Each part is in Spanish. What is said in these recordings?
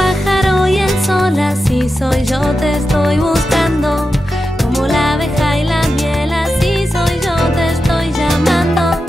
Pájaro y el sol, así soy yo, te estoy buscando. Como la abeja y la miel, así soy yo, te estoy llamando.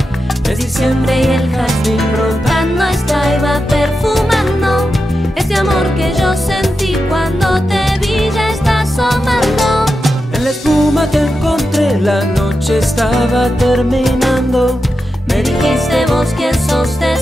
Es diciembre y el jazmín brotando está y va perfumando. Este amor que yo sentí cuando te vi ya está asomando. En la espuma te encontré, la noche estaba terminando. Me dijiste vos quién sos, te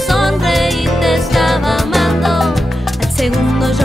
yayınlar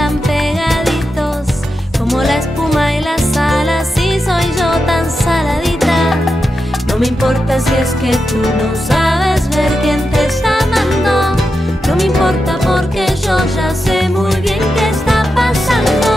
tan pegaditos. Como la espuma y la sal, así soy yo tan saladita. No me importa si es que tú no sabes ver quién te está amando. No me importa porque yo ya sé muy bien qué está pasando.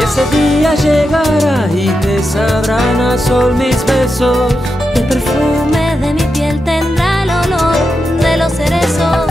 Y ese día llegará y te sabrán a sol mis besos. El perfume de mi piel tendrá el olor de los cerezos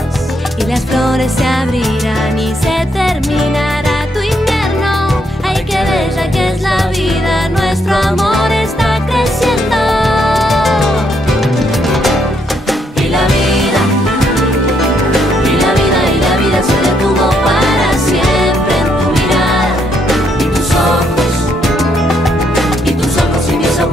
y las flores se abrirán